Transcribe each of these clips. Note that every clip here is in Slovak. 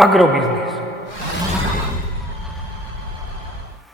Agrobiznis.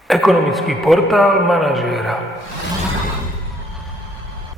Ekonomický portál manažéra.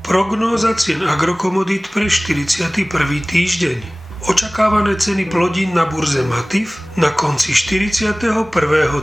Prognóza cien agrokomodít pre 41. týždeň. Očakávané ceny plodín na burze Matif na konci 41.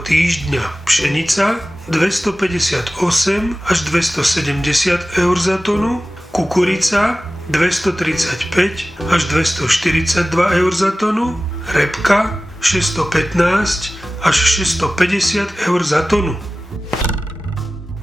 týždňa. Pšenica 258 až 270 eur za tonu, kukurica 235 až 242 eur za tonu, repka 615 až 650 eur za tonu.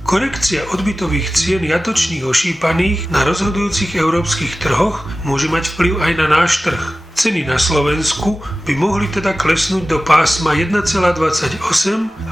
Korekcia odbytových cien jatočných ošípaných na rozhodujúcich európskych trhoch môže mať vplyv aj na náš trh. Ceny na Slovensku by mohli teda klesnúť do pásma 1,28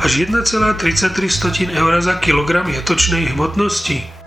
až 1,33 eur za kilogram jatočnej hmotnosti.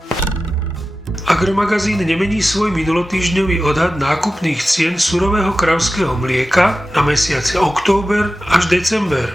Agromagazín nemení svoj minulotýždňový odhad nákupných cien surového kravského mlieka na mesiace október až december.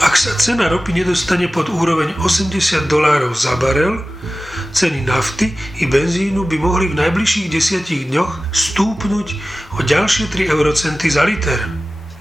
Ak sa cena ropy nedostane pod úroveň 80 dolárov za barel, ceny nafty i benzínu by mohli v najbližších desiatich dňoch stúpnuť o ďalšie 3 eurocenty za liter.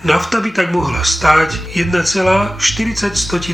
Nafta by tak mohla stáť 1,40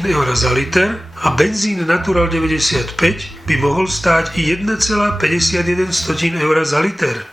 eur za liter a benzín Natural 95 by mohol stáť i 1,51 eur za liter.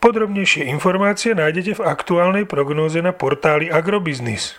Podrobnejšie informácie nájdete v aktuálnej prognóze na portáli Agrobiznis.